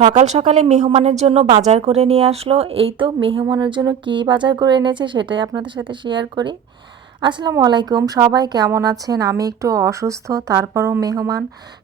সকাল সকালে মেহমানের জন্য বাজার করে নিয়ে আসলো। এই তো মেহমানের জন্য কি বাজার করে এনেছে সেটাই আপনাদের সাথে শেয়ার করি। আসসালামু আলাইকুম, সবাই কেমন আছেন? আমি একটু অসুস্থ, তারপরও মেহমান।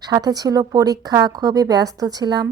সাথে ছিল পরীক্ষা, খুবই ব্যস্ত ছিলাম।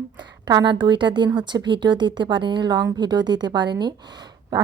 টানা দুইটা দিন হচ্ছে ভিডিও দিতে পারিনি লং ভিডিও দিতে পারিনি।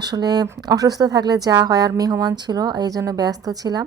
আসলে অসুস্থ থাকলে যা হয় আর মেহমান ছিল, এই জন্য ব্যস্ত ছিলাম।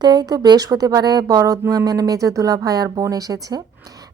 তো এই তো বৃহস্পতিবারে বড় মানে মেজো দুলা ভাই আর বোন এসেছে।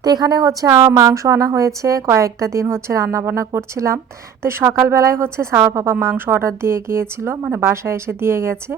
তো এখানে হচ্ছে আমার মাংস আনা হয়েছে, কয়েকটা দিন হচ্ছে রান্নাবান্না করছিলাম। তো সকালবেলায় হচ্ছে সাওয়ার পাপা মাংস অর্ডার দিয়ে গিয়েছিল মানে বাসায় এসে দিয়ে গেছে।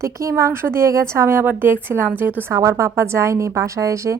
তো কী মাংস দিয়ে গেছে আমি আবার দেখছিলাম, যেহেতু সাওয়ার পাপা যায়নি, বাসায় এসে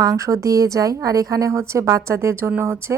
মাংস দিয়ে যায় আর এখানে হচ্ছে বাচ্চাদের জন্য হচ্ছে,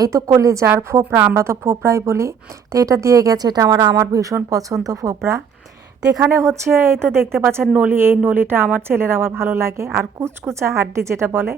এই তো কলিজার ফোপরা আমরা তো ফোপরাই বলি। তো এটা দিয়ে গেছে, এটা আমার আমার ভীষণ পছন্দ ফোপরা তো এখানে হচ্ছে এই তো দেখতে পাচ্ছেন নলি, এই নলিটা আমার ছেলের আবার ভালো লাগে। আর কুচকুচা হাড্ডি যেটা বলে,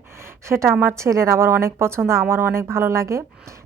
সেটা আমার ছেলের আবার অনেক পছন্দ আমার অনেক ভালো লাগে।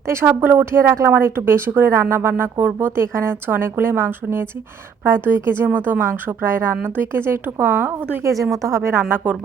তো এই সবগুলো উঠিয়ে রাখলাম আর একটু বেশি করে রান্না বান্না করব। তো এখানে হচ্ছে অনেকগুলোই মাংস নিয়েছি। প্রায় দুই কেজির মতো মাংস প্রায় রান্না, দুই কেজি একটু দুই কেজির মতো হবে রান্না করব।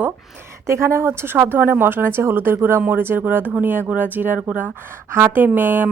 তো এখানে হচ্ছে সব ধরনের মশলা নিয়েছে, হলুদের গুঁড়া, মরিচের গুঁড়া, ধনিয়া গুঁড়া, জিরার গুঁড়া। হাতে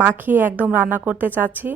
মাখিয়ে একদম রান্না করতে চাচ্ছি।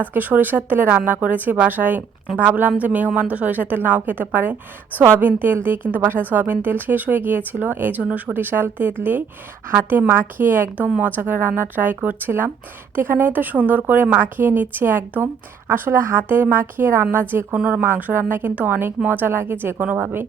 আজকে সরিষার তেলে রান্না করেছি, বাসায় ভাবলাম যে মেহমান তো সরিষার তেল নাও খেতে পারে। সয়াবিন তেল দিয়ে কিন্তু বাসায় সয়াবিন তেল শেষ হয়ে গিয়েছিল। এই জন্য সরিষার তেল দিয়েই হাতে মাখিয়ে একদম মজা করে রান্না ট্রাই করছিলাম। তো এখানেই তো সুন্দর করে মাখিয়ে নিচ্ছি একদম। আসলে হাতে মাখিয়ে রান্না যে কোনো মাংস রান্না কিন্তু অনেক মজা লাগে যে কোনোভাবেই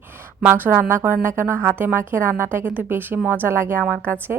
মাংস রান্না করেন না কেন হাতে মাখিয়ে রান্নাটা কিন্তু বেশি মজা লাগে আমার কাছে।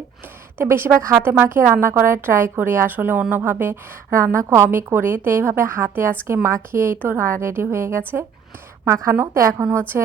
তো বেশিরভাগ হাতে মাখিয়ে রান্না করার ট্রাই করি, আসলে অন্যভাবে রান্না কমই করি। তো এইভাবে হাতে আজকে মাখিয়েই তো রেডি হয়ে গেছে মাখানো। তো এখন হচ্ছে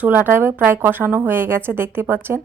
চুলাটায় প্রায় কষানো হয়ে গেছে, দেখতে পাচ্ছেন।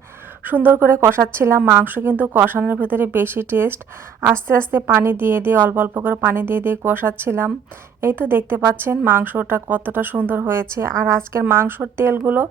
সুন্দর করে কষাচ্ছিলাম। মাংস কিন্তু কষানোর ভেতরে বেশি টেস্ট আস্তে আস্তে পানি দিয়ে দিয়ে, অল্প অল্প করে পানি দিয়ে দিয়ে কষাচ্ছিলাম। এই তো দেখতে পাচ্ছেন মাংসটা কতটা সুন্দর হয়েছে। আর আজকের মাংসর তেলগুলো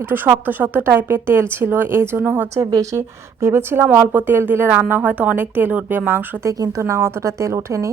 একটু শক্ত শক্ত টাইপের তেল ছিল। এই জন্য হচ্ছে বেশি ভেবেছিলাম অল্প তেল দিলে রান্না হয়তো অনেক তেল উঠবে। মাংসতে কিন্তু না, অতটা তেল ওঠেনি।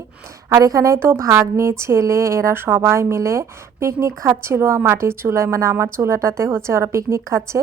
আর এখানেই তো ভাগ্নি, ছেলে, এরা সবাই মিলে পিকনিক খাচ্ছিল মাটির চুলায়। মানে আমার চুলাটাতে হচ্ছে ওরা পিকনিক খাচ্ছে।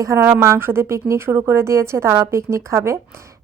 এখানে ওরা মাংস দিয়ে পিকনিক শুরু করে দিয়েছে তারা পিকনিক খাবে।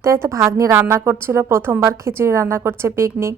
তাই তো ভাগ্নি রান্না করছিল, প্রথমবার খিচুড়ি রান্না করছে পিকনিক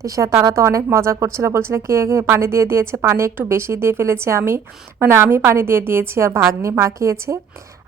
তো সে, তারা তো অনেক মজা করছিল, বলছিল, কে পানি দিয়ে দিয়েছে? পানি একটু বেশি দিয়ে ফেলেছি আমি। মানে আমি পানি দিয়ে দিয়েছি আর ভাগ্নি মাখিয়েছে।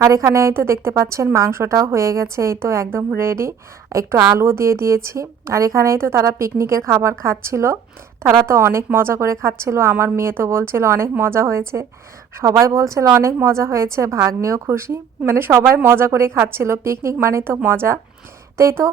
আর এখানে তো দেখতে পাচ্ছেন মাংসটাও হয়ে গেছে, এই তো একদম রেডি একটু আলুও দিয়ে দিয়েছি। আর এখানেই তো তারা পিকনিকের খাবার খাচ্ছিল। তারা তো অনেক মজা করে খাচ্ছিল। আমার মেয়ে তো বলছিল অনেক মজা হয়েছে। সবাই বলছিল অনেক মজা হয়েছে, ভাগ্নেও খুশি। মানে সবাই মজা করে খাচ্ছিল। পিকনিক মানে তো মজা। তাই তো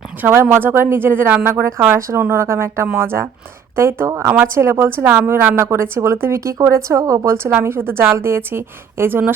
সবাই মজা করে নিজে নিজে রান্না করে খাওয়া আসলে অন্যরকম একটা মজা। তাই তো, আমার ছেলে বলছিল, আমিও রান্না করেছি। বলে, তুমি কি করেছ? ও বলছিল, আমি শুধু জাল দিয়েছি। এই জন্য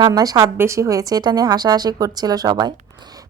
রান্নায় স্বাদ বেশি হয়েছে। এটা নিয়ে হাসাহাসি করছিল সবাই।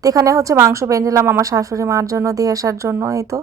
তো এখানে হচ্ছে মাংস বেঁধেলাম আমার শাশুড়ি মার জন্য দিয়ে আসার জন্য, এই তো।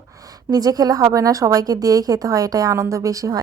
নিজে খেলে হবে না, সবাইকে দিয়েই খেতে হয়, এটাই আনন্দ বেশি হয়।